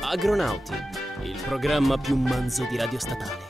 Agronauti, il programma più manzo di Radio Statale.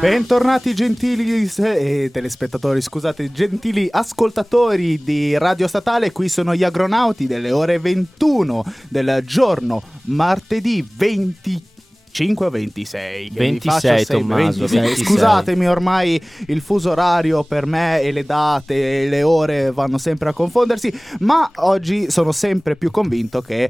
Bentornati gentili eh, telespettatori, scusate, gentili ascoltatori di Radio Statale, qui sono gli agronauti delle ore 21 del giorno martedì 20 5 o 26? 26 Tommaso 26. 26. Scusatemi ormai il fuso orario per me e le date e le ore vanno sempre a confondersi Ma oggi sono sempre più convinto che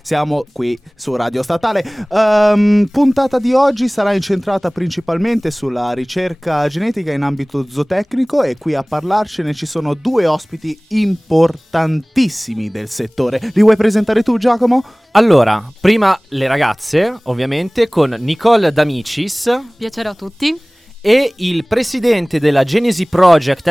siamo qui su Radio Statale um, Puntata di oggi sarà incentrata principalmente sulla ricerca genetica in ambito zootecnico E qui a parlarcene ci sono due ospiti importantissimi del settore Li vuoi presentare tu Giacomo? Allora, prima le ragazze, ovviamente, con Nicole D'Amicis. Piacere a tutti. E il presidente della Genesi Project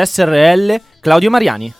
SRL, Claudio Mariani.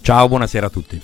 Ciao, buonasera a tutti.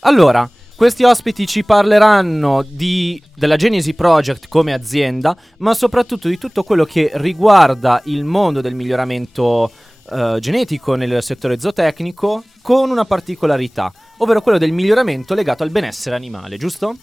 Allora, questi ospiti ci parleranno di, della Genesi Project come azienda, ma soprattutto di tutto quello che riguarda il mondo del miglioramento uh, genetico nel settore zootecnico, con una particolarità, ovvero quello del miglioramento legato al benessere animale, giusto?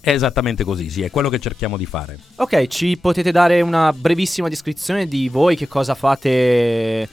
È esattamente così, sì, è quello che cerchiamo di fare. Ok, ci potete dare una brevissima descrizione di voi, che cosa fate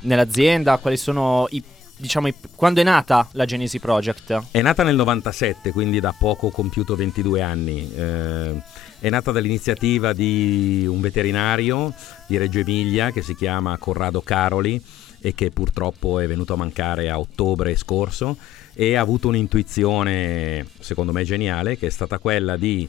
nell'azienda, quali sono i diciamo, quando è nata la Genesi Project? È nata nel 97, quindi da poco compiuto 22 anni. Eh, è nata dall'iniziativa di un veterinario di Reggio Emilia che si chiama Corrado Caroli e che purtroppo è venuto a mancare a ottobre scorso e ha avuto un'intuizione, secondo me geniale, che è stata quella di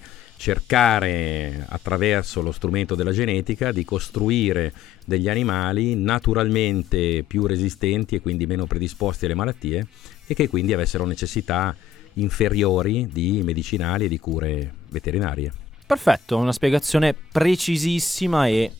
cercare attraverso lo strumento della genetica di costruire degli animali naturalmente più resistenti e quindi meno predisposti alle malattie e che quindi avessero necessità inferiori di medicinali e di cure veterinarie. Perfetto, una spiegazione precisissima e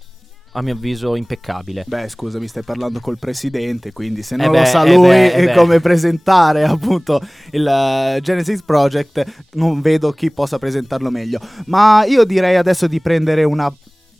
a mio avviso impeccabile. Beh, scusami, stai parlando col presidente, quindi se non eh beh, lo sa eh lui beh, eh come presentare appunto il uh, Genesis Project, non vedo chi possa presentarlo meglio. Ma io direi adesso di prendere una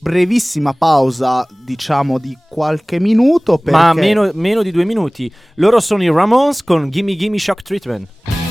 brevissima pausa, diciamo di qualche minuto. Perché... Ma meno, meno di due minuti. Loro sono i Ramones con Gimme Gimme Shock Treatment.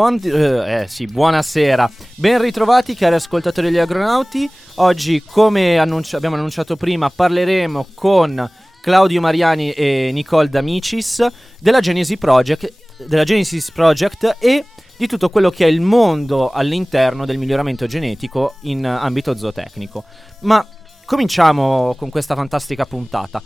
Buon, eh, eh, sì, buonasera, ben ritrovati cari ascoltatori degli agronauti. Oggi, come annunci- abbiamo annunciato prima, parleremo con Claudio Mariani e Nicole D'Amicis della Genesis Project, della Genesis Project e di tutto quello che è il mondo all'interno del miglioramento genetico in ambito zootecnico. Ma Cominciamo con questa fantastica puntata.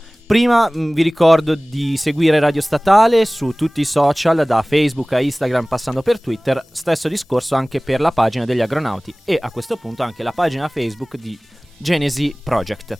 Prima mm, vi ricordo di seguire Radio Statale su tutti i social, da Facebook a Instagram passando per Twitter, stesso discorso anche per la pagina degli agronauti e a questo punto anche la pagina Facebook di Genesi Project.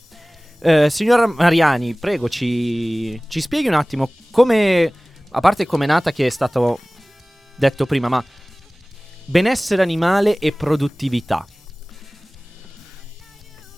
Eh, signor Mariani, prego, ci, ci spieghi un attimo come, a parte come è nata che è stato detto prima, ma benessere animale e produttività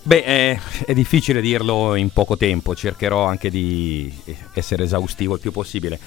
Beh, è, è, difficile dirlo in poco tempo, cercherò anche di essere esaustivo il più possibile.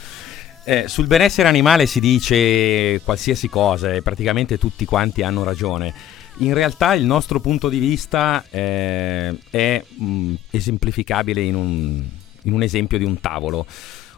Eh, sul benessere animale si dice qualsiasi cosa e praticamente tutti quanti hanno ragione. In realtà il nostro punto di vista eh, è mh, esemplificabile in un, in un esempio di un tavolo.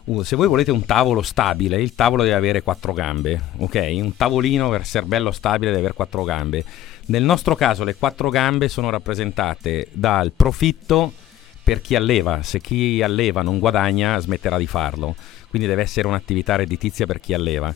Uh, se voi volete un tavolo stabile, il tavolo deve avere quattro gambe, ok? Un tavolino per essere bello stabile deve avere quattro gambe. Nel nostro caso le quattro gambe sono rappresentate dal profitto per chi alleva, se chi alleva non guadagna smetterà di farlo, quindi deve essere un'attività redditizia per chi alleva.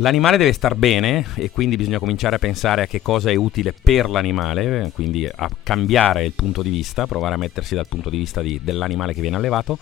L'animale deve star bene e quindi bisogna cominciare a pensare a che cosa è utile per l'animale, quindi a cambiare il punto di vista, provare a mettersi dal punto di vista di, dell'animale che viene allevato.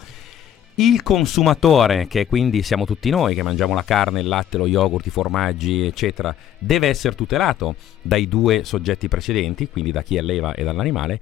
Il consumatore, che quindi siamo tutti noi che mangiamo la carne, il latte, lo yogurt, i formaggi, eccetera, deve essere tutelato dai due soggetti precedenti, quindi da chi alleva e dall'animale.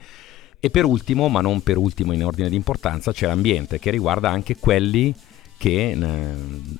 E per ultimo, ma non per ultimo in ordine di importanza, c'è l'ambiente che riguarda anche quelli che eh,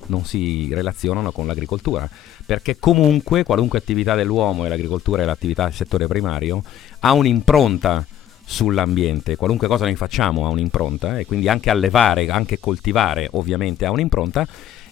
non si relazionano con l'agricoltura, perché comunque qualunque attività dell'uomo e l'agricoltura è l'attività del settore primario ha un'impronta sull'ambiente, qualunque cosa noi facciamo ha un'impronta e quindi anche allevare, anche coltivare ovviamente ha un'impronta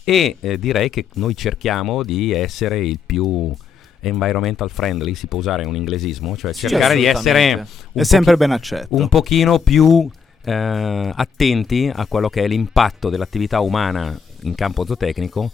e eh, direi che noi cerchiamo di essere il più environmental friendly, si può usare un inglesismo, cioè cercare di essere è sempre ben accetto. un pochino più eh, attenti a quello che è l'impatto dell'attività umana in campo zootecnico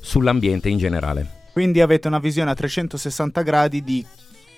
sull'ambiente in generale. Quindi avete una visione a 360 gradi di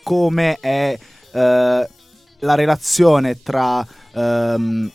come è eh, la relazione tra ehm,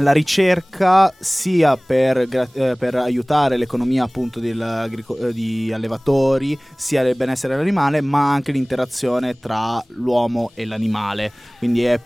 la ricerca sia per, eh, per, aiutare l'economia appunto di, eh, di allevatori, sia il benessere dell'animale, ma anche l'interazione tra l'uomo e l'animale. Quindi è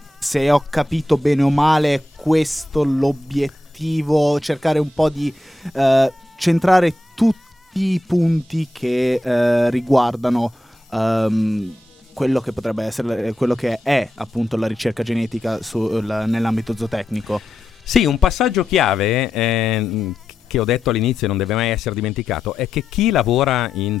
se ho capito bene o male questo l'obiettivo, cercare un po' di eh, centrare tutti i punti che eh, riguardano um, quello che potrebbe essere, quello che è appunto la ricerca genetica su, la, nell'ambito zootecnico. Sì, un passaggio chiave eh, che ho detto all'inizio e non deve mai essere dimenticato è che chi lavora in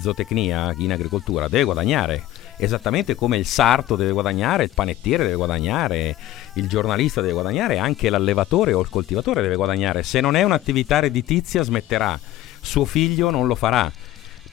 zootecnia, in agricoltura, deve guadagnare esattamente come il sarto deve guadagnare, il panettiere deve guadagnare, il giornalista deve guadagnare, anche l'allevatore o il coltivatore deve guadagnare. Se non è un'attività redditizia smetterà, suo figlio non lo farà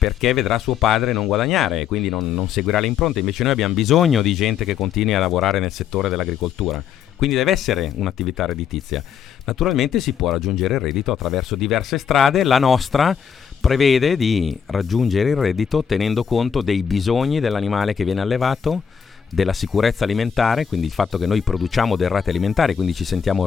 perché vedrà suo padre non guadagnare, quindi non, non seguirà le impronte. Invece noi abbiamo bisogno di gente che continui a lavorare nel settore dell'agricoltura. Quindi deve essere un'attività redditizia. Naturalmente si può raggiungere il reddito attraverso diverse strade. La nostra prevede di raggiungere il reddito tenendo conto dei bisogni dell'animale che viene allevato, della sicurezza alimentare, quindi il fatto che noi produciamo derrate alimentari, quindi ci sentiamo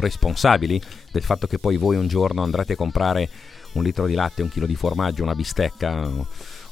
responsabili del fatto che poi voi un giorno andrete a comprare un litro di latte, un chilo di formaggio, una bistecca,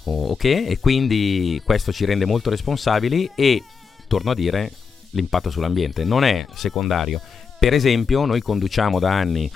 ok? E quindi questo ci rende molto responsabili e, torno a dire, l'impatto sull'ambiente non è secondario. Per esempio, noi conduciamo da anni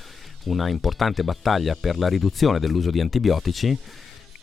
una importante battaglia per la riduzione dell'uso di antibiotici,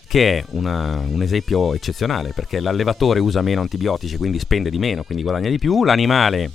che è una, un esempio eccezionale, perché l'allevatore usa meno antibiotici, quindi spende di meno, quindi guadagna di più, l'animale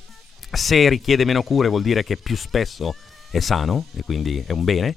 se richiede meno cure vuol dire che più spesso è sano e quindi è un bene.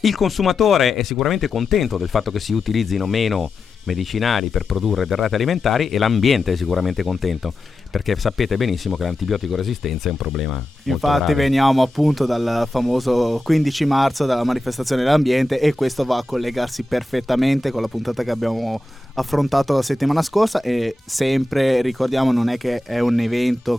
Il consumatore è sicuramente contento del fatto che si utilizzino meno medicinali per produrre derrate alimentari e l'ambiente è sicuramente contento perché sapete benissimo che l'antibiotico resistenza è un problema. Infatti veniamo appunto dal famoso 15 marzo dalla manifestazione dell'ambiente e questo va a collegarsi perfettamente con la puntata che abbiamo affrontato la settimana scorsa e sempre ricordiamo non è che è un evento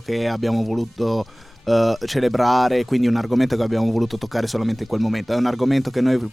che abbiamo voluto uh, celebrare, quindi un argomento che abbiamo voluto toccare solamente in quel momento. È un argomento che noi uh,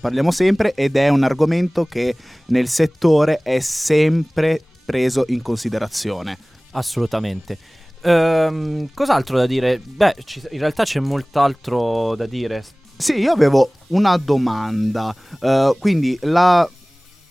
parliamo sempre ed è un argomento che nel settore è sempre preso in considerazione. Assolutamente. Um, cos'altro da dire? Beh, ci, in realtà c'è molt'altro da dire. Sì, io avevo una domanda. Uh, quindi la,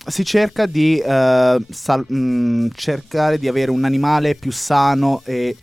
si cerca di uh, sal- mh, mm, cercare di avere un animale più sano e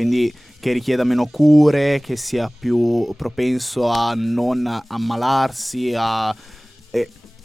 quindi che richieda meno cure, che sia più propenso a non ammalarsi. A...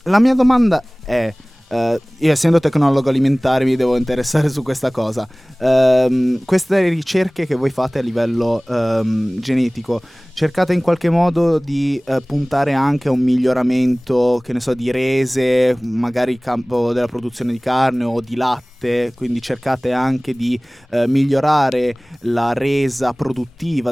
la mia domanda è, Uh, io essendo tecnologo alimentare mi devo interessare su questa cosa. Um, queste ricerche che voi fate a livello um, genetico, cercate in qualche modo di uh, puntare anche a un miglioramento, che ne so, di rese, magari in campo della produzione di carne o di latte latte, quindi cercate anche di eh, migliorare la resa produttiva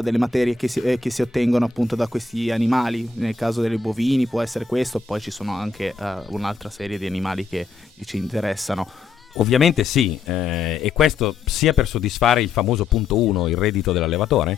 delle materie che si, eh, che si, ottengono appunto da questi animali. Nel caso dei bovini può essere questo, poi ci sono anche eh, un'altra serie di animali che ci interessano. Ovviamente sì, eh, e questo sia per soddisfare il famoso punto 1, il reddito dell'allevatore,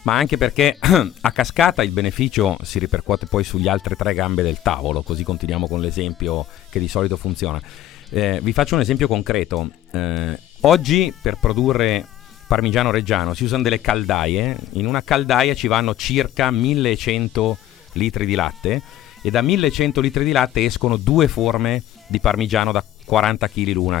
ma anche perché a cascata il beneficio si ripercuote poi sugli altre tre gambe del tavolo, così continuiamo con l'esempio che di solito funziona. Eh, vi faccio un esempio concreto. Eh, oggi per produrre parmigiano reggiano si usano delle caldaie, in una caldaia ci vanno circa 1100 litri di latte e da 1100 litri di latte escono due forme di parmigiano da 40 kg l'una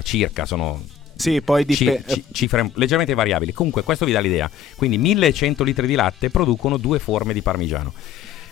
circa, sono sì, poi dipende. C- cifre leggermente variabili. Comunque, questo vi dà l'idea. Quindi 1100 litri di latte producono due forme di parmigiano.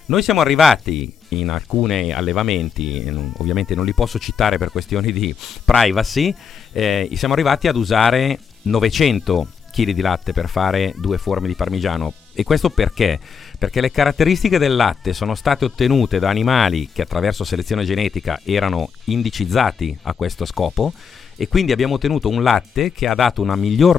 Noi siamo arrivati in alcuni allevamenti, ovviamente non li posso citare per questioni di privacy, eh, siamo arrivati ad usare 900 kg di latte per fare due forme di parmigiano. E questo perché? Perché le caratteristiche del latte sono state ottenute da animali che attraverso selezione genetica erano indicizzati a questo scopo e quindi abbiamo ottenuto un latte che ha dato una miglior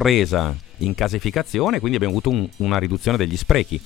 resa in casificazione e quindi abbiamo avuto un, una riduzione degli sprechi.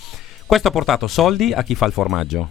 Questo ha portato soldi a chi fa il formaggio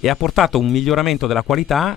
e ha portato un miglioramento della qualità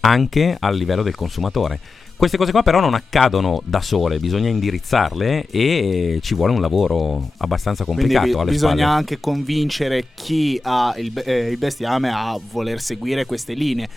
anche al livello del consumatore. Queste cose qua però non accadono da sole, bisogna indirizzarle e ci vuole un lavoro abbastanza complicato. Bisogna spalle. anche convincere chi ha il, eh, il bestiame a voler seguire queste linee.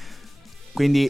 Quindi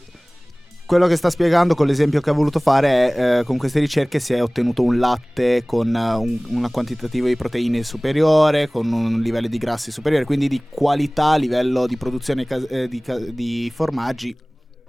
quello che sta spiegando con l'esempio che ha voluto fare è eh, con queste ricerche si è ottenuto un latte con uh, un, una quantitativa di proteine superiore, con un livello di grassi superiore, quindi di qualità a livello di produzione cas- eh, di, ca- di formaggi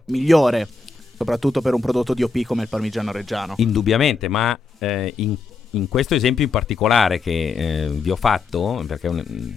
migliore soprattutto per un prodotto di OP come il parmigiano reggiano. Indubbiamente, ma eh, in, in, questo esempio in particolare che eh, vi ho fatto, perché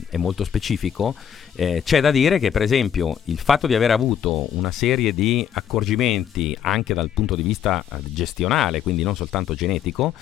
è molto specifico, eh, c'è da dire che per esempio il fatto di aver avuto una serie di accorgimenti anche dal punto di vista eh, gestionale, quindi non soltanto genetico,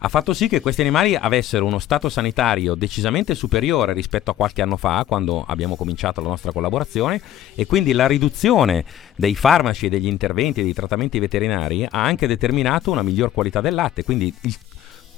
ha fatto sì che questi animali avessero uno stato sanitario decisamente superiore rispetto a qualche anno fa, quando abbiamo cominciato la nostra collaborazione, e quindi la riduzione dei farmaci e degli interventi e dei trattamenti veterinari ha anche determinato una miglior qualità del latte. Quindi il,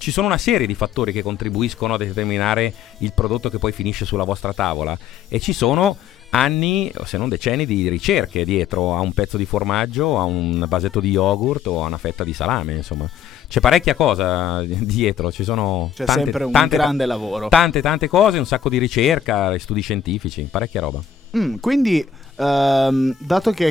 ci sono una serie di fattori che contribuiscono a determinare il prodotto che poi finisce sulla vostra tavola e ci sono anni, se non decenni, di ricerche dietro a un pezzo di formaggio, a un vasetto di yogurt o a una fetta di salame, insomma c'è parecchia cosa dietro, ci sono c'è tante, sempre un tante, grande lavoro. Tante tante cose, un sacco di ricerca, studi scientifici, parecchia roba. Mm, quindi Um, dato che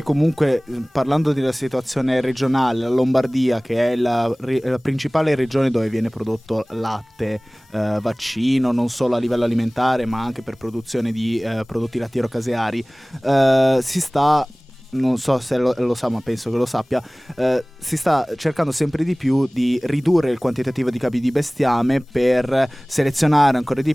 comunque parlando della situazione regionale, la Lombardia, che è la, la principale regione dove viene prodotto latte, uh, vaccino, non solo a livello alimentare, ma anche per produzione di uh, prodotti lattiero-caseari, uh, si sta non so se lo, lo, sa, ma penso che lo sappia, eh, si sta cercando sempre di più di ridurre il quantitativo di capi di bestiame per selezionare ancora di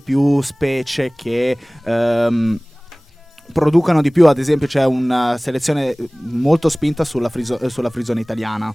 più specie che... Ehm, producano di più, ad esempio c'è una selezione molto spinta sulla, friso- sulla frisone italiana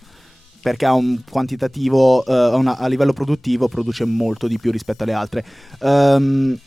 perché ha un quantitativo uh, una, a livello produttivo produce molto di più rispetto alle altre. Um,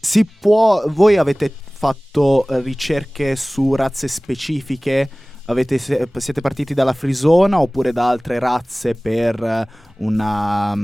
si può, voi avete fatto eh, ricerche su razze specifiche? Avete, siete partiti dalla frisona oppure da altre razze per eh, una,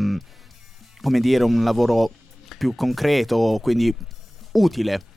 come dire, un lavoro più concreto, quindi utile?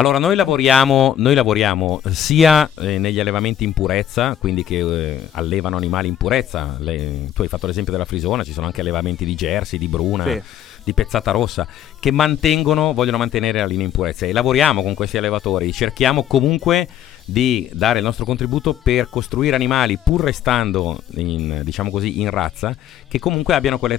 Allora, noi lavoriamo, noi lavoriamo sia eh, negli allevamenti in purezza, quindi che eh, allevano animali in purezza. Le, tu hai fatto l'esempio della Frisona, ci sono anche allevamenti di Jersey, di Bruna. Sì di pezzata rossa che mantengono, vogliono mantenere la linea in purezza e lavoriamo con questi allevatori, cerchiamo comunque di dare il nostro contributo per costruire animali pur restando in, diciamo così, in razza che comunque abbiano quelle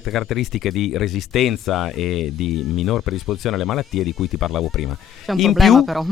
caratteristiche di resistenza e di minor predisposizione alle malattie di cui ti parlavo prima. C'è un in problema più, però.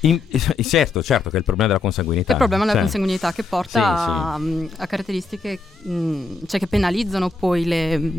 In, certo, certo, che è il problema della consanguinità. il problema della cioè. consanguinità che porta sì, a, sì. a, caratteristiche, mh, cioè che penalizzano poi le,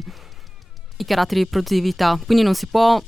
i caratteri di produttività, quindi non si può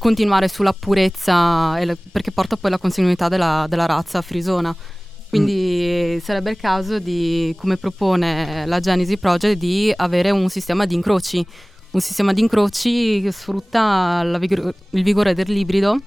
continuare sulla purezza perché porta poi alla continuità della, della razza frisona. Quindi mm. sarebbe il caso di, come propone la Genesi Project, di avere un sistema di incroci. Un sistema di incroci che sfrutta vigor- il vigore dell'ibrido,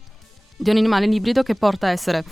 di un animale ibrido che porta a essere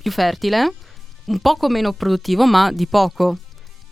più fertile, un poco meno produttivo, ma di poco.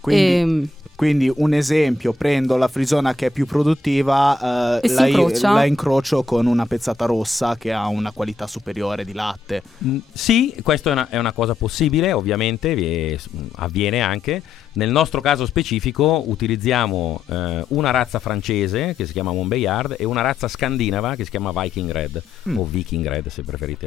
Quindi, e, Quindi un esempio, prendo la frisona che è più produttiva, E eh, la, incrocia. la incrocio con una pezzata rossa che ha una qualità superiore di latte. Mm, Sì, questa è una, è una cosa possibile, ovviamente, vi- mm, avviene anche. Nel nostro caso specifico utilizziamo eh, una razza francese che si chiama Montbéliard e una razza scandinava che si chiama Viking Red Mm. o Viking Red se preferite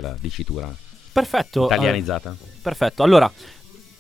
la dicitura Perfetto. italianizzata. eh, perfetto. Allora,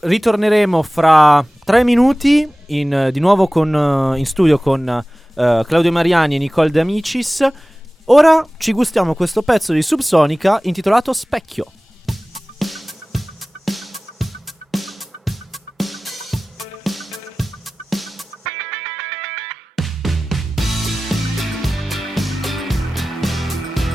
ritorneremo fra tre minuti in, eh, di nuovo con, eh, in studio con eh, Claudio Mariani e Nicole De Amicis. Ora ci gustiamo questo pezzo di Subsonica intitolato Specchio. Specchio,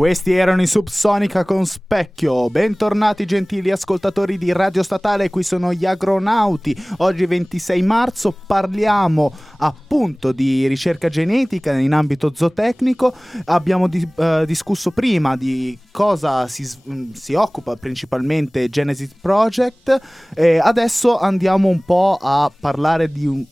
Questi erano i Subsonica con Specchio. Bentornati gentili ascoltatori di Radio Statale, qui sono gli agronauti. Oggi 26 marzo parliamo appunto di ricerca genetica in ambito zootecnico. Abbiamo di- eh, discusso prima di cosa si, mh, si occupa principalmente Genesis Project e adesso andiamo un po' a parlare di un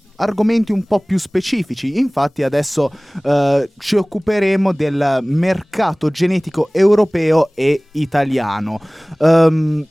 argomenti un po' più specifici. Infatti adesso eh, ci occuperemo del mercato genetico europeo e italiano. Ehm,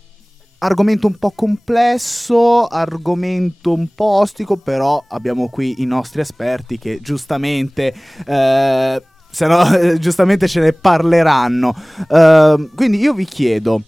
argomento un po' complesso, argomento un po' ostico, però abbiamo qui i nostri esperti che giustamente... eh, se no, giustamente ce ne parleranno. Ehm, quindi io vi chiedo,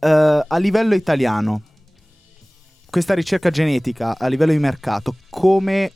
eh, a livello italiano, questa ricerca genetica a livello di mercato come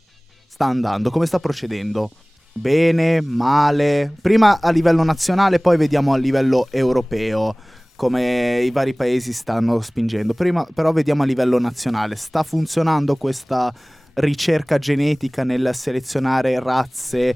sta andando, come sta procedendo? Bene, male? Prima a livello nazionale, poi vediamo a livello europeo come i vari paesi stanno spingendo. Prima però vediamo a livello nazionale, sta funzionando questa ricerca genetica nel selezionare razze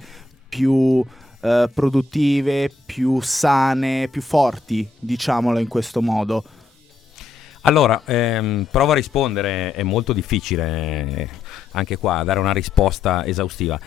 più eh, produttive, più sane, più forti, diciamolo in questo modo. Allora, ehm, provo a rispondere, è molto difficile eh, anche qua dare una risposta esaustiva.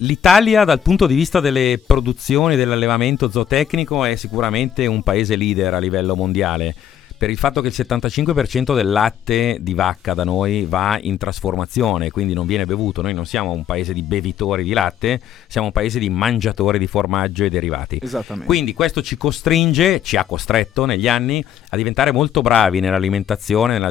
L'Italia dal punto di vista delle produzioni dell'allevamento zootecnico è sicuramente un paese leader a livello mondiale per il fatto che il 75% del latte di vacca da noi va in trasformazione, quindi non viene bevuto. Noi non siamo un paese di bevitori di latte, siamo un paese di mangiatori di formaggio e derivati. Esattamente. Quindi questo ci costringe, ci ha costretto negli anni a diventare molto bravi nell'alimentazione, nella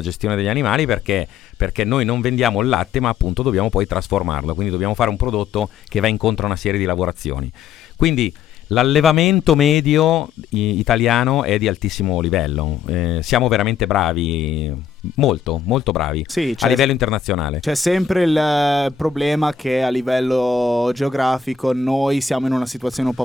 gestione degli animali perché, perché noi non vendiamo il latte ma appunto dobbiamo poi trasformarlo, quindi dobbiamo fare un prodotto che va incontro a una serie di lavorazioni. Quindi L'allevamento medio italiano è di altissimo livello, eh, siamo veramente bravi, molto, molto bravi sì, a livello internazionale. C'è sempre il problema che a livello geografico noi siamo in una situazione un po'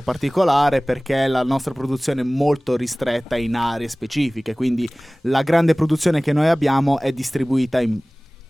particolare perché la nostra produzione è molto ristretta in aree specifiche, quindi la grande produzione che noi abbiamo è distribuita in,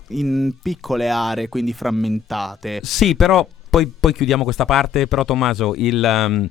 in piccole aree, quindi frammentate. Sì, però poi, poi, chiudiamo questa parte, però Tommaso, il... Um,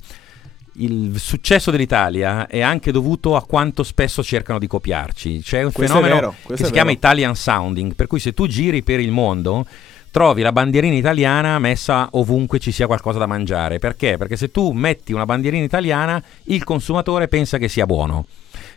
il successo dell'Italia è anche dovuto a quanto spesso cercano di copiarci. C'è un questo fenomeno che si chiama Italian Sounding, per cui se tu giri per il mondo trovi la bandierina italiana messa ovunque ci sia qualcosa da mangiare. Perché? Perché se tu metti una bandierina italiana, il consumatore pensa che sia buono.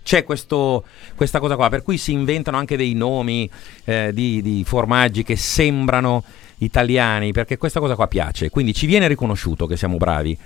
C'è questo, questa cosa qua, per cui si inventano anche dei nomi eh, di, di formaggi che sembrano italiani, perché questa cosa qua piace. Quindi ci viene riconosciuto che siamo bravi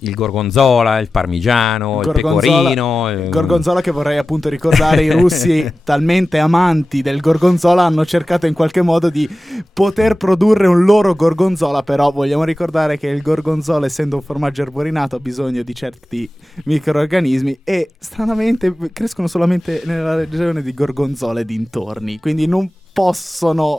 il gorgonzola, il parmigiano, il, il pecorino. Il gorgonzola che vorrei appunto ricordare, i russi talmente amanti del gorgonzola hanno cercato in qualche modo di poter produrre un loro gorgonzola, però vogliamo ricordare che il gorgonzola essendo un formaggio erborinato ha bisogno di certi microorganismi e stranamente crescono solamente nella regione di gorgonzola e dintorni, quindi non possono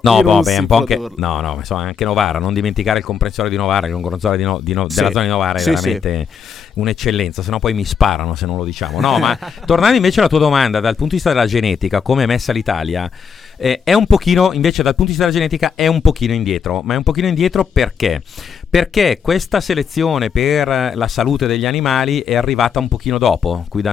no, vabbè, un po' anche, no, no, insomma, anche Novara, non dimenticare il comprensore di Novara, un gorgonzola di no, di no, sì. della zona di Novara è sì, veramente sì. un'eccellenza, se no poi mi sparano se non lo diciamo. No, ma tornando invece alla tua domanda, dal punto di vista della genetica, come è messa l'Italia, eh, è un pochino, invece dal punto di vista della genetica, è un pochino indietro, ma è un pochino indietro perché? Perché questa selezione per la salute degli animali è arrivata un pochino dopo qui da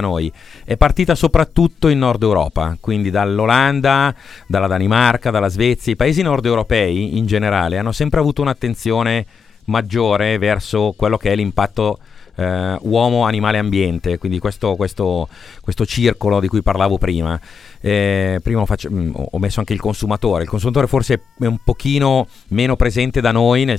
noi. È partita soprattutto in Nord Europa, quindi dall'Olanda, dalla Danimarca, dalla Svezia. I paesi nord europei in generale hanno sempre avuto un'attenzione maggiore verso quello che è l'impatto eh, uomo, animale, ambiente, quindi questo, questo, questo, circolo di cui parlavo prima. Eh, prima ho, faccio, mm, ho, messo anche il consumatore, il consumatore forse è un pochino meno presente da noi, nel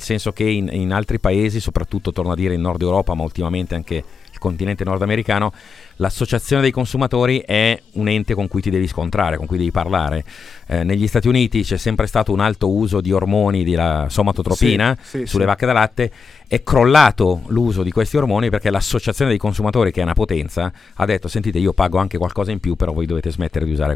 senso che in, in altri paesi, soprattutto torno a dire in Nord Europa, ma ultimamente anche il continente nordamericano, l'associazione dei consumatori è un ente con cui ti devi scontrare, con cui devi parlare. Eh, negli Stati Uniti c'è sempre stato un alto uso di ormoni, di la somatotropina sì, sì, sulle sì. vacche da latte, è crollato l'uso di questi ormoni perché l'associazione dei consumatori, che è una potenza, ha detto sentite io pago anche qualcosa in più, però voi dovete smettere di usare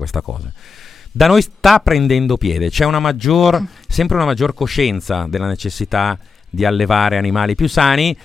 questa cosa. Da noi sta prendendo piede, c'è una maggior, sempre una maggior coscienza della necessità di allevare animali più sani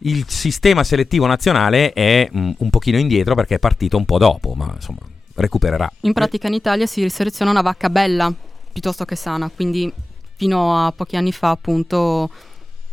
il sistema selettivo nazionale è mh, mm, un pochino indietro perché è partito un po' dopo, ma insomma recupererà. In pratica in Italia si seleziona una vacca bella piuttosto che sana, quindi fino a pochi anni fa appunto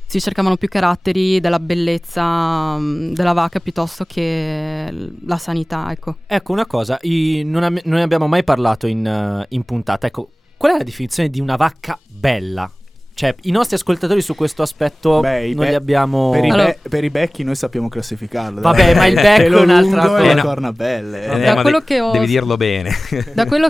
si cercavano più caratteri della bellezza um, della vacca piuttosto che la sanità, ecco. Ecco una cosa, non, am- non, ne abbiamo mai parlato in, uh, in puntata, ecco, qual è la definizione di una vacca bella? Cioè, i nostri ascoltatori su questo aspetto Beh, non be- li abbiamo. Per i, be- per i, becchi noi sappiamo classificarlo. Vabbè, ma il becco è un'altra cosa. E le corna belle. Eh, da quello de- che ho... Devi dirlo bene. da quello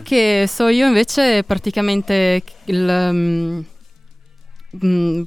che so io, invece, praticamente il. Um,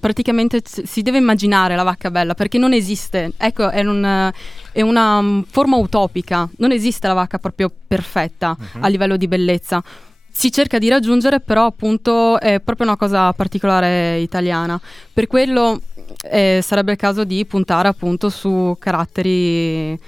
praticamente si deve immaginare la vacca bella perché non esiste, ecco, è, un, è una um, forma utopica, non esiste la vacca proprio perfetta uh-huh. a livello di bellezza si cerca di raggiungere, però appunto è proprio una cosa particolare italiana. Per quello eh, sarebbe il caso di puntare appunto su caratteri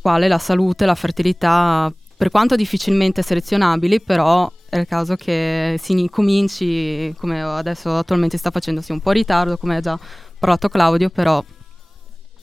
quale la salute, la fertilità, per quanto difficilmente selezionabili, però è il caso che si cominci, come adesso attualmente sta facendo, un po' in ritardo, come ha già parlato Claudio, però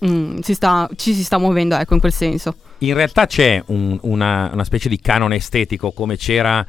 mm, si sta, ci si sta muovendo ecco, in quel senso. In realtà c'è un, una, una specie di canone estetico come c'era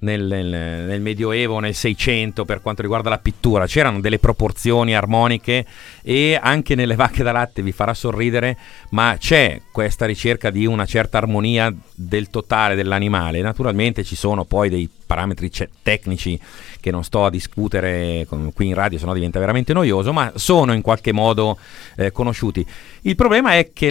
nel, nel, nel, Medioevo, nel Seicento, per quanto riguarda la pittura. C'erano delle proporzioni armoniche e anche nelle vacche da latte vi farà sorridere, ma c'è questa ricerca di una certa armonia del totale dell'animale. Naturalmente ci sono poi dei parametri ce- tecnici che non sto a discutere con- qui in radio, sennò diventa veramente noioso, ma sono in qualche modo eh, conosciuti. Il problema è che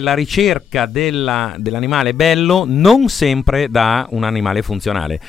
la ricerca della- dell'animale bello non sempre dà un animale funzionale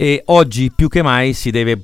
e oggi più che mai si deve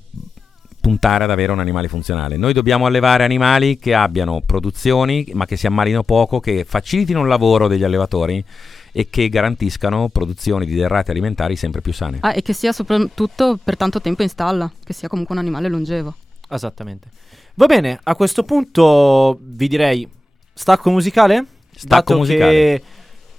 puntare ad avere un animale funzionale. Noi dobbiamo allevare animali che abbiano produzioni, ma che si ammalino poco, che facilitino il lavoro degli allevatori e che garantiscano produzioni di derrate alimentari sempre più sane. Ah, e che sia soprattutto per tanto tempo in stalla, che sia comunque un animale longevo. Esattamente. Va bene, a questo punto vi direi stacco musicale? Stacco Dato musicale. che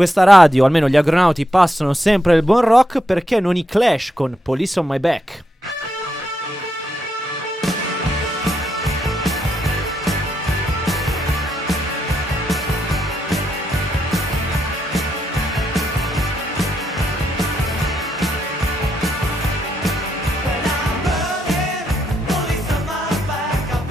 questa radio, almeno gli agronauti, passano sempre il buon rock, perché non i Clash con Police on My Back?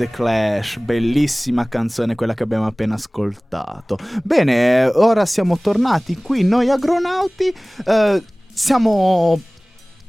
The Clash, bellissima canzone quella che abbiamo appena ascoltato. Bene, ora siamo tornati qui noi agronauti, eh, siamo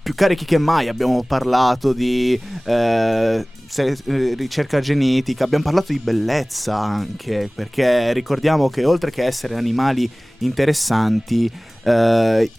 più carichi che mai, abbiamo parlato di eh, eh, ricerca genetica, abbiamo parlato di bellezza anche, perché ricordiamo che oltre che essere animali interessanti, eh,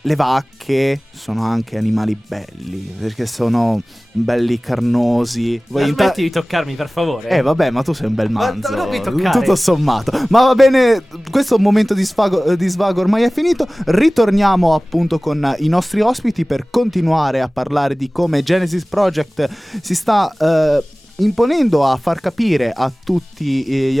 le vacche sono anche animali belli, perché sono belli carnosi. Ma inta- smetti di toccarmi, per favore. eh vabbè, ma tu sei un bel Ma manzo. non mi toccare. Tutto sommato. Ma va bene, questo momento di, sfago- eh, di svago ormai è finito. Ritorniamo appunto con i nostri ospiti per continuare a parlare di come Genesis Project si sta eh, imponendo a far capire a tutti eh, gli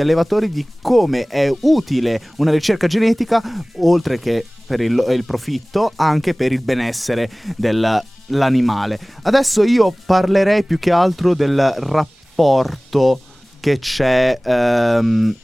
allevatori di come è utile una ricerca genetica, oltre che per il, il profitto, anche per il benessere dell'animale. Adesso io parlerei più che altro del rapporto che c'è ehm,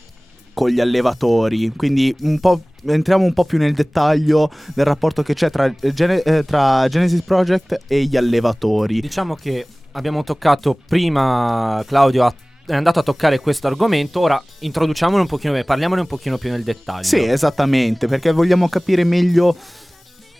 con gli allevatori. Quindi un po', entriamo un po' più nel dettaglio del rapporto che c'è tra, eh, eh, tra Genesis Project e gli allevatori. Diciamo che abbiamo toccato prima, Claudio ha- è andato a toccare questo argomento, ora introduciamolo un pochino, parliamone un pochino più nel dettaglio. Sì, esattamente, perché vogliamo capire meglio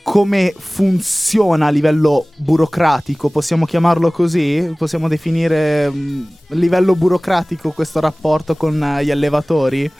come funziona a livello burocratico, possiamo chiamarlo così? Possiamo definire mm, a livello burocratico questo rapporto con eh, gli allevatori?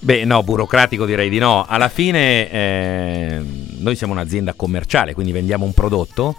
Beh, no, burocratico direi di no. Alla fine eh, noi siamo un'azienda commerciale, quindi vendiamo un prodotto.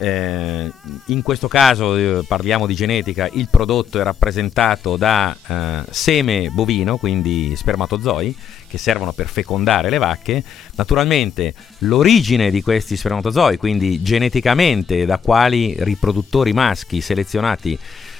Eh, in questo caso eh, parliamo di genetica, il prodotto è rappresentato da eh, seme bovino, quindi spermatozoi, che servono per fecondare le vacche. Naturalmente l'origine di questi spermatozoi, quindi geneticamente da quali riproduttori maschi selezionati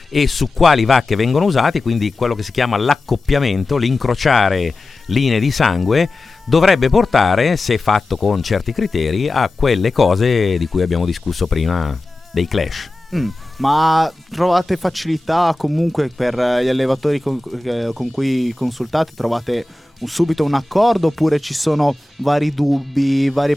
e su quali vacche vengono usati, quindi quello che si chiama l'accoppiamento, l'incrociare linee di sangue, dovrebbe portare, se fatto con certi criteri, a quelle cose di cui abbiamo discusso prima dei clash. Mm, ma trovate facilità comunque per eh, gli allevatori con, eh, con cui consultate? Trovate un- subito un accordo oppure ci sono vari dubbi, varie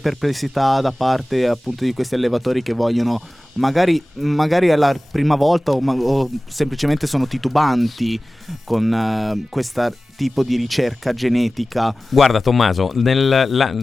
perplessità da parte appunto di questi allevatori che vogliono magari, magari è la prima volta o, o semplicemente sono titubanti con eh, questo tipo di ricerca genetica? Guarda Tommaso, nel- la-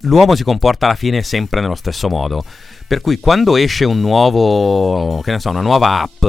l'uomo si comporta alla fine sempre nello stesso modo. Per cui quando esce un nuovo, che ne so, una nuova app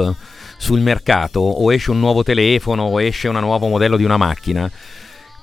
sul mercato, o esce un nuovo telefono, o esce un nuovo modello di una macchina,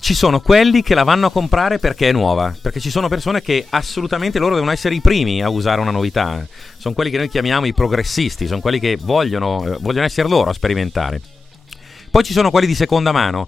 ci sono quelli che la vanno a comprare perché è nuova, perché ci sono persone che assolutamente loro devono essere i primi a usare una novità. Sono quelli che noi chiamiamo i progressisti, sono quelli che vogliono, eh, vogliono essere loro a sperimentare. Poi ci sono quelli di seconda mano,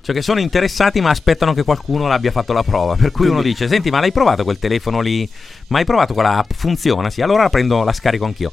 cioè che sono interessati ma aspettano che qualcuno l'abbia fatto la prova. Per cui uno dice: Senti, ma l'hai provato quel telefono lì? Ma hai provato quella app? Funziona? Sì, allora la prendo, la scarico anch'io.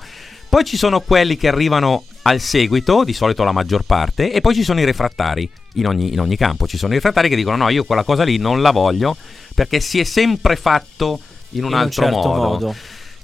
Poi ci sono quelli che arrivano al seguito, di solito la maggior parte, e poi ci sono i refrattari. In ogni, in ogni campo ci sono i refrattari che dicono: No, io quella cosa lì non la voglio perché si è sempre fatto in un In altro certo modo.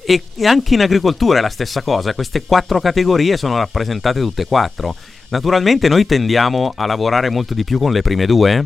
E, e anche in agricoltura è la stessa cosa, queste quattro categorie sono rappresentate tutte e quattro. Naturalmente noi tendiamo a lavorare molto di più con le prime due.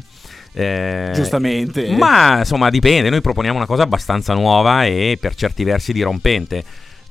eh, Giustamente. Ma insomma dipende, noi proponiamo una cosa abbastanza nuova e per certi versi dirompente.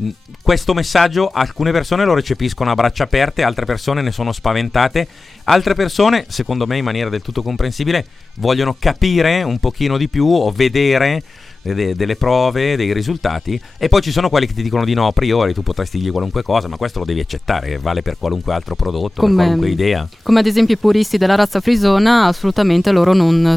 Mm, Questo messaggio alcune persone lo recepiscono a braccia aperte, altre persone ne sono spaventate, altre persone, secondo me in maniera del tutto comprensibile, vogliono capire un pochino di più o vedere de- de- delle prove, dei risultati e poi ci sono quelli che ti dicono di no a priori, tu potresti dirgli qualunque cosa, ma questo lo devi accettare, vale per qualunque altro prodotto, per Come- qualunque idea. Come ad esempio i puristi della razza frisona, assolutamente loro non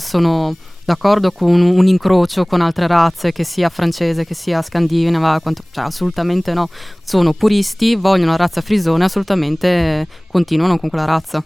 sono d'accordo con un, incrocio con altre razze, che sia francese, che sia scandinava, quanto- cioè assolutamente no. Sono puristi, vogliono la razza frisona e assolutamente continuano con quella razza.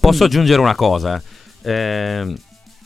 Posso Mm. aggiungere una cosa? Ehm,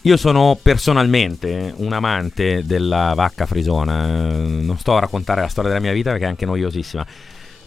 io sono personalmente un amante della vacca frisona. eh, Non sto a raccontare la storia della mia vita perché è anche noiosissima.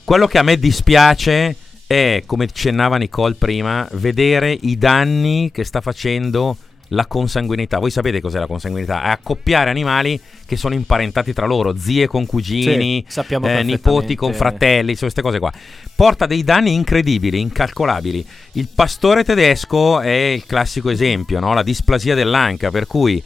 Quello che a me dispiace è, come accennava Nicole prima, vedere i danni che sta facendo la consanguinità. Voi sapete cos'è la consanguinità? È accoppiare animali che sono imparentati tra loro, zie con cugini, Sì, eh, nipoti con fratelli, insomma, queste cose qua. Porta dei danni incredibili, incalcolabili. Il pastore tedesco è il classico esempio, no? la displasia dell'anca, per cui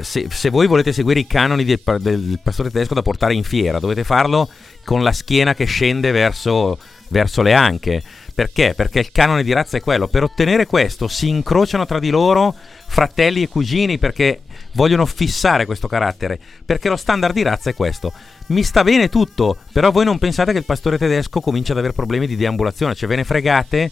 se, se voi volete seguire i canoni del, del pastore tedesco da portare in fiera, dovete farlo con la schiena che scende verso, verso le anche. Perché? Perché il canone di razza è quello. Per ottenere questo si incrociano tra di loro fratelli e cugini perché vogliono fissare questo carattere. Perché lo standard di razza è questo. Mi sta bene tutto, però voi non pensate che il pastore tedesco comincia ad avere problemi di deambulazione, cioè ve ne fregate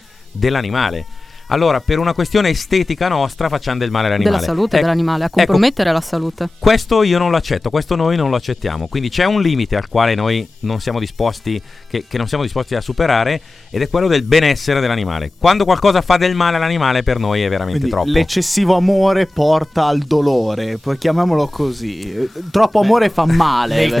dell'animale. Allora, per una questione estetica nostra, facciamo del male all'animale. Della salute Ecco, dell'animale, a ecco, compromettere la salute. questo io non lo accetto, questo noi non lo accettiamo. Quindi c'è un limite al quale noi non siamo disposti, che, che non siamo disposti a superare, ed è quello del benessere dell'animale. Quando qualcosa fa del male all'animale, per noi è veramente Quindi troppo. l'eccessivo amore porta al dolore, poi chiamiamolo così. Troppo amore fa male. Nel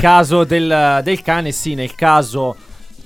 caso del, del cane, sì, nel caso.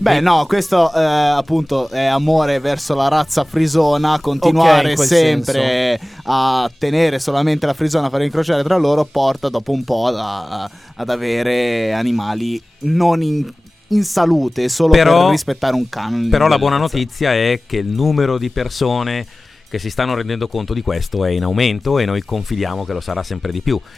Beh, no, questo eh, appunto è amore verso la razza frisona. Continuare Ok, in quel sempre a tenere solamente la frisona, a fare incrociare tra loro, porta dopo un po' a- a- ad avere animali non in in salute solo Però- per rispettare un canone. Però la buona bellezza. notizia è che il numero di persone che si stanno rendendo conto di questo è in aumento e noi confidiamo che lo sarà sempre di più.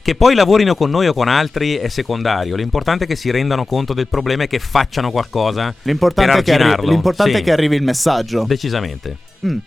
Che poi lavorino con noi o con altri è secondario, l'importante è che si rendano conto del problema e che facciano qualcosa L'importante, per è che, arri- arginarlo. l'importante Sì. è che arrivi il messaggio. decisamente. Mm.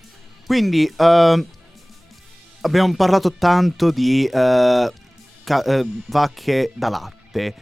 Quindi ehm, abbiamo parlato tanto di eh, ca- eh, vacche da latte.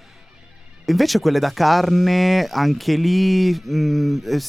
Invece quelle da carne, anche lì mm, eh,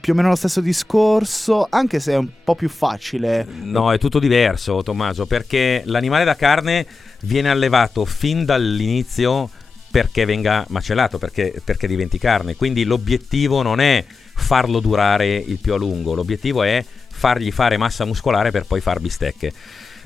più o meno lo stesso discorso, anche se è un po' più facile. No, è tutto diverso, Tommaso, perché l'animale da carne viene allevato fin dall'inizio perché venga macellato, perché, perché diventi carne. Quindi l'obiettivo non è farlo durare il più a lungo, l'obiettivo è fargli fare massa muscolare per poi far bistecche.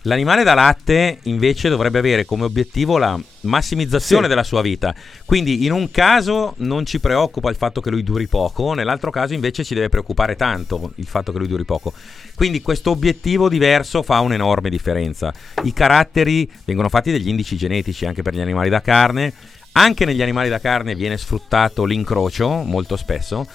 L'animale da latte invece dovrebbe avere come obiettivo la massimizzazione Sì. della sua vita. Quindi in un caso non ci preoccupa il fatto che lui duri poco, nell'altro caso invece ci deve preoccupare tanto il fatto che lui duri poco. Quindi questo obiettivo diverso fa un'enorme differenza. I caratteri vengono fatti degli indici genetici anche per gli animali da carne. Anche negli animali da carne viene sfruttato l'incrocio molto spesso,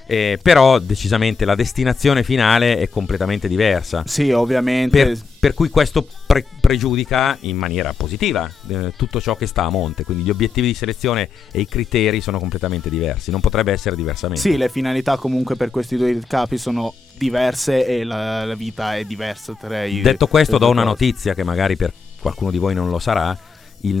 eh, però decisamente la destinazione finale è completamente diversa. Sì, ovviamente. Per, per cui questo pre- pregiudica in maniera positiva eh, tutto ciò che sta a monte, quindi gli obiettivi di selezione e i criteri sono completamente diversi, non potrebbe essere diversamente. Sì, le finalità comunque per questi due capi sono diverse e la, la vita è diversa tra i Detto questo, do una notizia che magari per qualcuno di voi non lo sarà. Il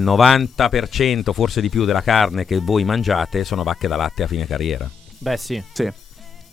90%, forse di più, della carne che voi mangiate sono vacche da latte a fine carriera. Beh, sì. Sì, sì,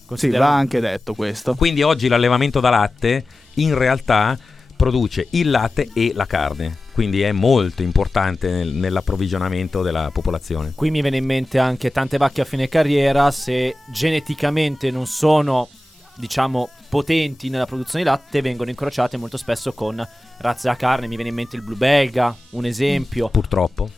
Considera- va anche detto questo. Quindi oggi l'allevamento da latte in realtà produce il latte e la carne. Quindi è molto importante nel- nell'approvvigionamento della popolazione. Qui mi viene in mente anche tante vacche a fine carriera, se geneticamente non sono, diciamo, potenti nella produzione di latte, vengono incrociate molto spesso con razze da carne. Mi viene in mente il blu belga, un esempio, Purtroppo.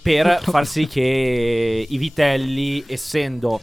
per far sì che i vitelli, essendo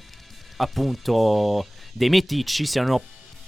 appunto dei meticci, siano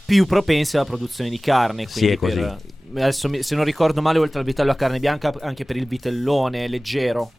più propensi alla produzione di carne. Sì, Quindi è così. per- adesso se non ricordo male, oltre al vitello a carne bianca, anche per il vitellone leggero.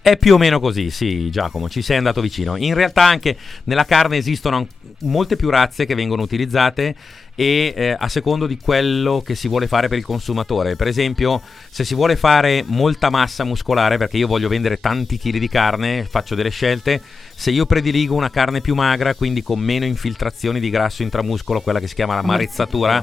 È più o meno così, sì, Giacomo, ci sei andato vicino. In realtà anche nella carne esistono molte più razze che vengono utilizzate e eh, a secondo di quello che si vuole fare per il consumatore. Per esempio, se si vuole fare molta massa muscolare, perché io voglio vendere tanti chili di carne, faccio delle scelte. Se io prediligo una carne più magra, quindi con meno infiltrazioni di grasso intramuscolo, quella che si chiama la marezzatura,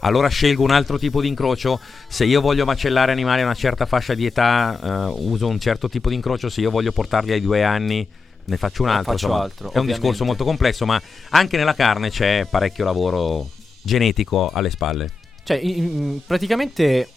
allora scelgo un altro tipo di incrocio. Se io voglio macellare animali a una certa fascia di età, eh, uso un certo tipo di incrocio. Se io voglio portarli ai due anni, ne faccio un altro. faccio altro, è un ovviamente. discorso molto complesso, ma anche nella carne c'è parecchio lavoro genetico alle spalle. Cioè, in- in- praticamente,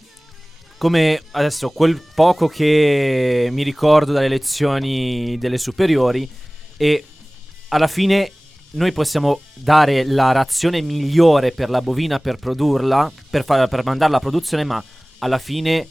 come adesso quel poco che mi ricordo dalle lezioni delle superiori, e alla fine noi possiamo dare la razione migliore per la bovina per produrla, per, far- per mandarla a produzione, ma alla fine.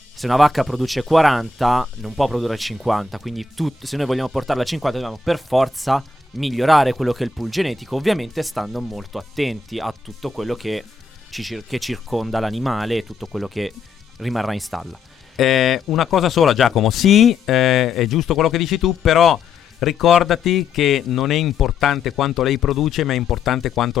Se una vacca produce 40, non può produrre 50. Quindi, tut- se noi vogliamo portarla a 50, dobbiamo per forza migliorare quello che è il pool genetico. Ovviamente, stando molto attenti a tutto quello che ci che circonda l'animale e tutto quello che rimarrà in stalla. Eh, una cosa sola, Giacomo. Sì, eh, è giusto quello che dici tu, però ricordati che non è importante quanto lei produce, ma è importante quanto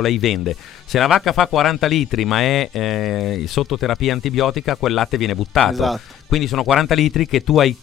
lei vende. Se la vacca fa 40 litri, ma è eh, sotto terapia antibiotica, quel latte viene buttato. Esatto. Quindi sono 40 litri che tu hai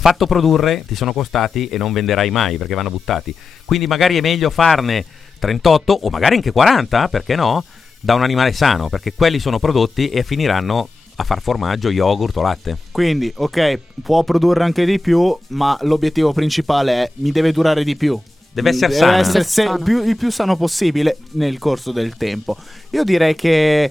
fatto produrre, ti sono costati e non venderai mai perché vanno buttati. Quindi magari è meglio farne 38 o magari anche 40, perché no? Da un animale sano, perché quelli sono prodotti e finiranno a far formaggio, yogurt o latte. Quindi, ok, può produrre anche di più, ma l'obiettivo principale è mi deve durare di più. Deve essere Deve sana. essere se- Sano. più- il più sano possibile nel corso del tempo. Io direi che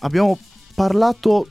abbiamo parlato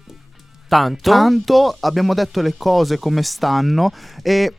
Tanto, tanto, abbiamo detto le cose come stanno e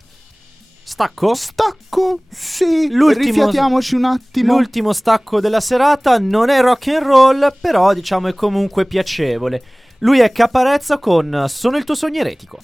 stacco. stacco, sì, L'ultimo- rifiatiamoci un attimo. L'ultimo stacco della serata non è rock and roll, però diciamo è comunque piacevole. Lui è Caparezza con Sono il tuo sogno eretico.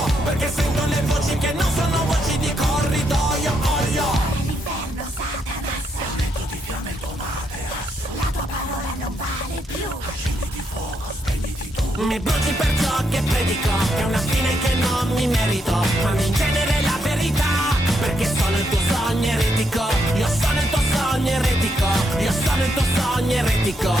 Mi bruci per ciò che predico È una fine che non mi merito. Quando in genere la verità Perché sono il tuo sogno eretico. Io sono il tuo sogno eretico Io sono il tuo sogno eretico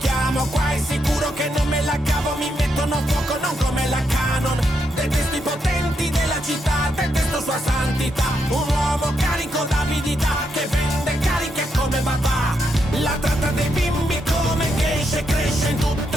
chiamo Qua è sicuro che non me la cavo, mi mettono fuoco non come la canon. Detesto i potenti della città, detesto sua santità. Un uomo carico d'avidità che vende cariche come papà. La tratta dei bimbi come geisha cresce in tutto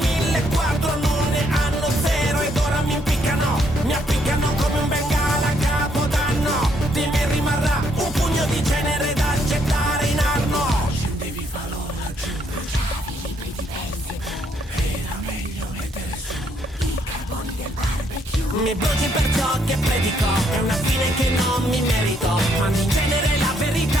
Mi bruci per ciò che predico. È una fine che non mi merito. Quando in genere la verità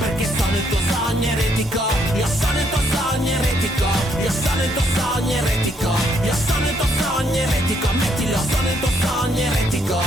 Perché sono il tuo sogno eretico. Io sono il tuo sogno eretico. Io sono il tuo sogno eretico. Io sono il tuo sogno eretico. Ammettilo, sono il tuo sogno eretico.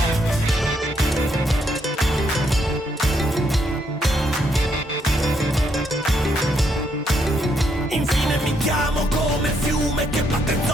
Infine mi chiamo come fiume che batte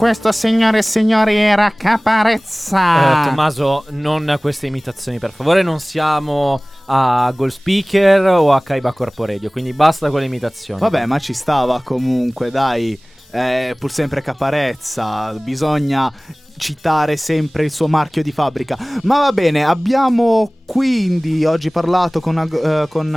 questo, signore e signori, era Caparezza. Eh, Tommaso, non queste imitazioni, per favore. Non siamo a Gold Speaker o a Kaiba Corpo Radio. Quindi basta con le imitazioni. Vabbè, ma ci stava comunque, dai. Eh, pur sempre Caparezza. Bisogna citare sempre il suo marchio di fabbrica. Ma va bene, abbiamo quindi oggi parlato con, eh, con,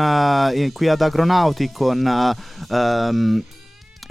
eh, qui ad Agronauti con eh, ehm,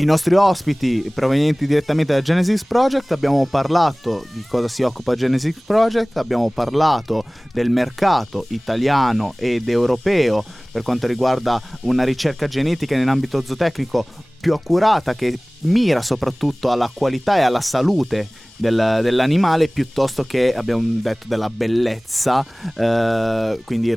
i nostri ospiti provenienti direttamente da Genesis Project. Abbiamo parlato di cosa si occupa Genesis Project, abbiamo parlato del mercato italiano ed europeo per quanto riguarda una ricerca genetica in ambito zootecnico più accurata che mira soprattutto alla qualità e alla salute del- dell'animale piuttosto che abbiamo detto della bellezza, eh, quindi il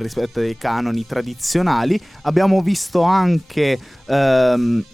rispetto dei canoni tradizionali. Abbiamo visto anche ehm,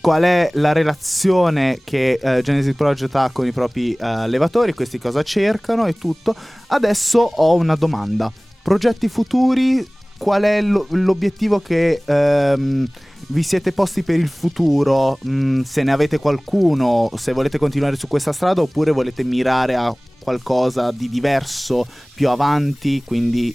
qual è la relazione che eh, Genesis Project ha con i propri eh, allevatori, questi cosa cercano e tutto. Adesso ho una domanda. Progetti futuri, qual è lo- l'obiettivo che ehm, vi siete posti per il futuro? Mm, se ne avete qualcuno, se volete continuare su questa strada oppure volete mirare a qualcosa di diverso più avanti, quindi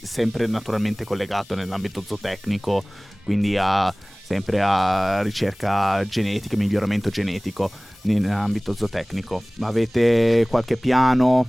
sempre naturalmente collegato nell'ambito zootecnico, quindi a sempre a ricerca genetica, miglioramento genetico in ambito zootecnico. Avete qualche piano?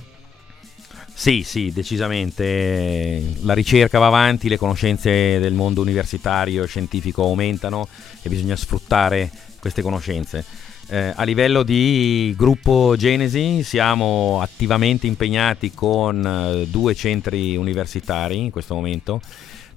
Sì, sì, decisamente. La ricerca va avanti, le conoscenze del mondo universitario e scientifico aumentano e bisogna sfruttare queste conoscenze. Eh, a livello di gruppo Genesi siamo attivamente impegnati con eh, due centri universitari in questo momento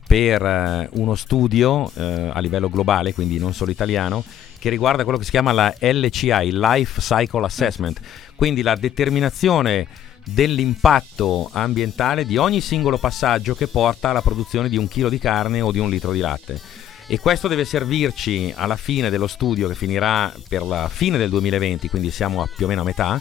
per eh, uno studio eh, a livello globale, quindi non solo italiano, che riguarda quello che si chiama la LCI, Life Cycle Assessment, quindi la determinazione dell'impatto ambientale di ogni singolo passaggio che porta alla produzione di un chilo di carne o di un litro di latte. E questo deve servirci alla fine dello studio che finirà per la fine del 2020, quindi siamo a più o meno a metà,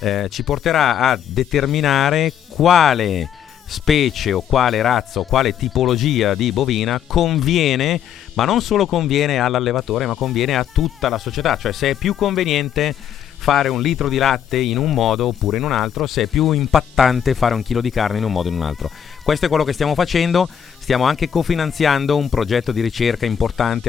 eh, ci porterà a determinare quale specie o quale razza o quale tipologia di bovina conviene, ma non solo conviene all'allevatore, ma conviene a tutta la società, cioè se è più conveniente fare un litro di latte in un modo oppure in un altro, se è più impattante fare un chilo di carne in un modo o in un altro. Questo è quello che stiamo facendo, stiamo anche cofinanziando un progetto di ricerca importante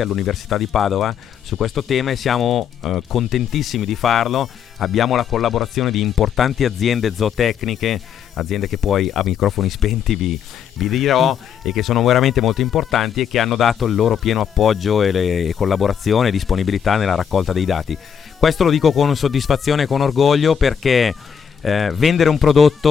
all'Università di Padova su questo tema e siamo eh, contentissimi di farlo. Abbiamo la collaborazione di importanti aziende zootecniche, aziende che poi a microfoni spenti vi, vi dirò e che sono veramente molto importanti e che hanno dato il loro pieno appoggio e, le, collaborazione e disponibilità nella raccolta dei dati. Questo lo dico con soddisfazione e con orgoglio perché eh, vendere un prodotto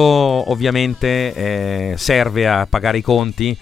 ovviamente eh, serve a pagare i conti,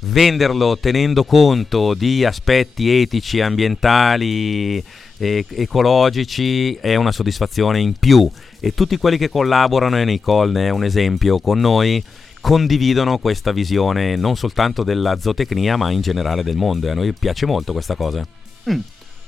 venderlo tenendo conto di aspetti etici, ambientali, ecologici è una soddisfazione in più e tutti quelli che collaborano, e Nicole ne è un esempio con noi, condividono questa visione non soltanto della zootecnia ma in generale del mondo e a noi piace molto questa cosa. Mm,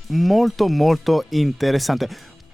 molto molto interessante.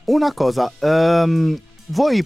Una cosa, um, voi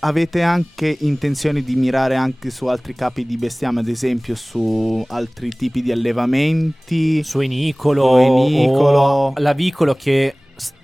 avete anche intenzione di mirare anche su altri capi di bestiame, ad esempio su altri tipi di allevamenti? Suinicolo, Suinicolo. l'avicolo che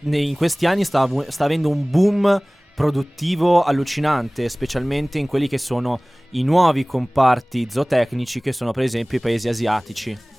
in questi anni sta, sta avendo un boom produttivo allucinante, specialmente in quelli che sono i nuovi comparti zootecnici che sono per esempio i paesi asiatici.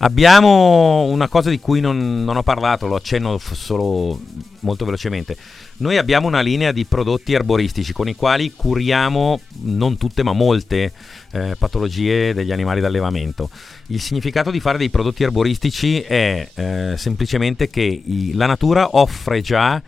Abbiamo una cosa di cui non, non ho parlato, lo accenno solo molto velocemente. Noi abbiamo una linea di prodotti erboristici con i quali curiamo non tutte ma molte eh, patologie degli animali d'allevamento. Il significato di fare dei prodotti erboristici è eh, semplicemente che i, la natura offre già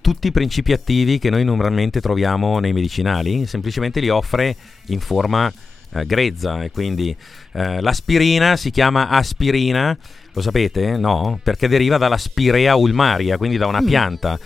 tutti i principi attivi che noi normalmente troviamo nei medicinali, semplicemente li offre in forma eh, grezza e quindi eh, l'aspirina si chiama aspirina, lo sapete? No? Perché deriva dalla spirea ulmaria, quindi da una mm. pianta.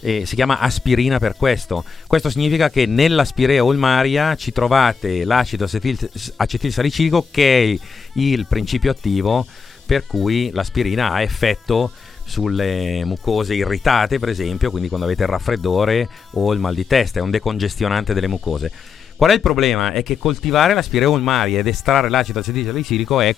E si chiama aspirina per questo. Questo significa che nella spirea ulmaria ci trovate l'acido acetil- acetilsalicilico che è il principio attivo per cui l'aspirina ha effetto sulle mucose irritate, per esempio, quindi quando avete il raffreddore o il mal di testa, è un decongestionante delle mucose. Qual è il problema? È che coltivare la spireolmaria ed estrarre l'acido acetilsalicilico è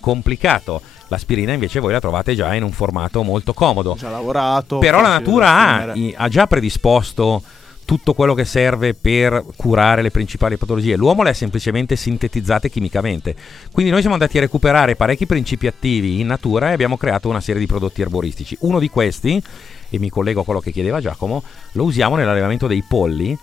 complicato. L'aspirina invece voi la trovate già in un formato molto comodo. Già lavorato. Però la natura ha, ha già predisposto tutto quello che serve per curare le principali patologie. L'uomo le ha semplicemente sintetizzate chimicamente. Quindi noi siamo andati a recuperare parecchi principi attivi in natura e abbiamo creato una serie di prodotti erboristici. Uno di questi, e mi collego a quello che chiedeva Giacomo, lo usiamo nell'allevamento dei polli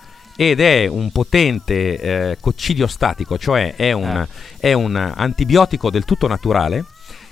ed è un potente eh, coccidio statico, cioè è un, eh. è un, antibiotico del tutto naturale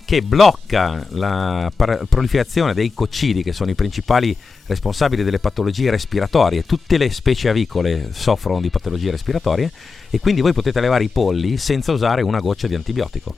che blocca la par- proliferazione dei coccidi, che sono i principali responsabili delle patologie respiratorie. Tutte le specie avicole soffrono di patologie respiratorie e quindi voi potete allevare i polli senza usare una goccia di antibiotico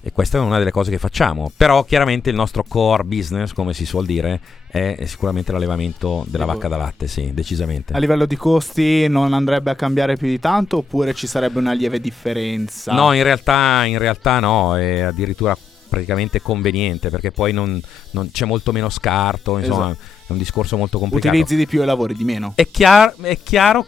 e questa è una delle cose che facciamo. Però chiaramente il nostro core business, come si suol dire, è sicuramente l'allevamento della Devo... vacca da latte, sì, decisamente. A livello di costi non andrebbe a cambiare più di tanto oppure ci sarebbe una lieve differenza? No, in realtà, in realtà no, è addirittura praticamente conveniente perché poi non, non c'è molto meno scarto, insomma... Esatto. È un discorso molto complicato. Utilizzi di più e lavori di meno. È, chiar- è chiaro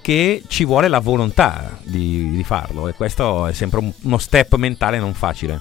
che ci vuole la volontà di, di farlo e questo è sempre un, uno step mentale non facile.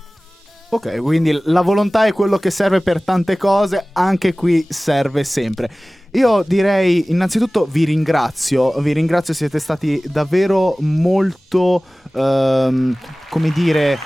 Ok, quindi la volontà è quello che serve per tante cose, anche qui serve sempre. Io direi innanzitutto vi ringrazio, vi ringrazio, siete stati davvero molto, um, come dire,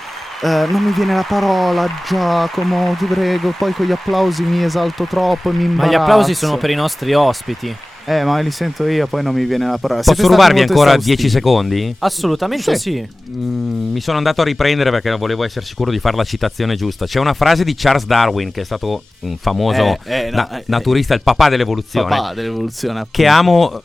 uh, non mi viene la parola Giacomo, ti prego, poi con gli applausi mi esalto troppo e mi imbarazzo. Ma gli applausi sono per i nostri ospiti. Eh, ma li sento io, poi non mi viene la parola. Posso rubarvi ancora 10 secondi? Assolutamente sì. sì. Mm, mi sono andato a riprendere perché volevo essere sicuro di fare la citazione giusta. C'è una frase di Charles Darwin, che è stato un famoso eh, eh, no, na- eh, naturista, il papà dell'evoluzione. Papà dell'evoluzione che amo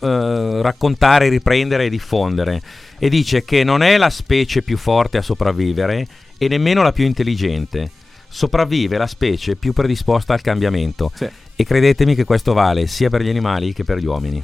eh, raccontare, riprendere e diffondere. E dice che non è la specie più forte a sopravvivere e nemmeno la più intelligente sopravvive la specie più predisposta al cambiamento. Sì. E credetemi che questo vale sia per gli animali che per gli uomini.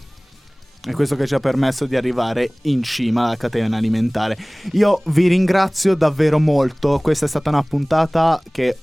È questo che ci ha permesso di arrivare in cima alla catena alimentare. Io vi ringrazio davvero molto. Questa è stata una puntata che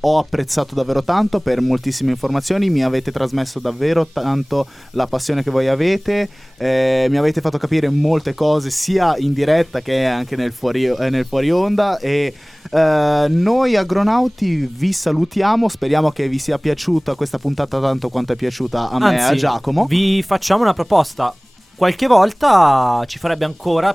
ho apprezzato davvero tanto per moltissime informazioni, mi avete trasmesso davvero tanto la passione che voi avete, eh, mi avete fatto capire molte cose sia in diretta che anche nel fuori, eh, nel fuori onda e eh, noi agronauti vi salutiamo, speriamo che vi sia piaciuta questa puntata tanto quanto è piaciuta a me e a Giacomo. Vi facciamo una proposta. Qualche volta ci farebbe ancora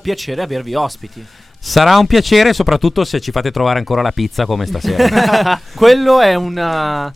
piacere avervi ospiti. Sarà un piacere, soprattutto se ci fate trovare ancora la pizza come stasera. Quello è una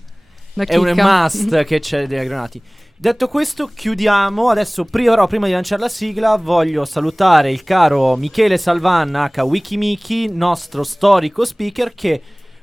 La è un must che c'è dei agronauti. Detto questo, chiudiamo. Adesso, però, prima di lanciare la sigla, voglio salutare il caro Michele Salvan, H. Wikimiki, nostro storico speaker, che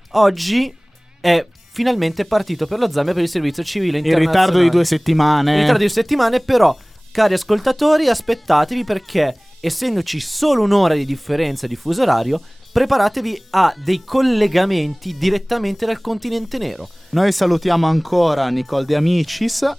oggi è finalmente partito per lo Zambia per il servizio civile in internazionale. ritardo di due settimane. In ritardo di due settimane, però, cari ascoltatori, aspettatevi perché, essendoci solo un'ora di differenza di fuso orario, preparatevi a dei collegamenti direttamente dal continente nero. Noi salutiamo ancora Nicole De Amicis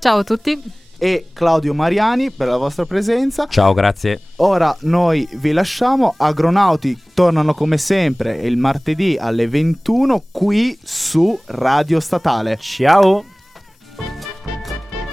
Ciao a tutti. e Claudio Mariani per la vostra presenza. Ciao, grazie. Ora noi vi lasciamo, Agronauti tornano come sempre il martedì alle 21 qui su Radio Statale. Ciao!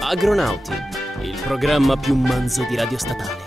Agronauti, il programma più manzo di Radio Statale.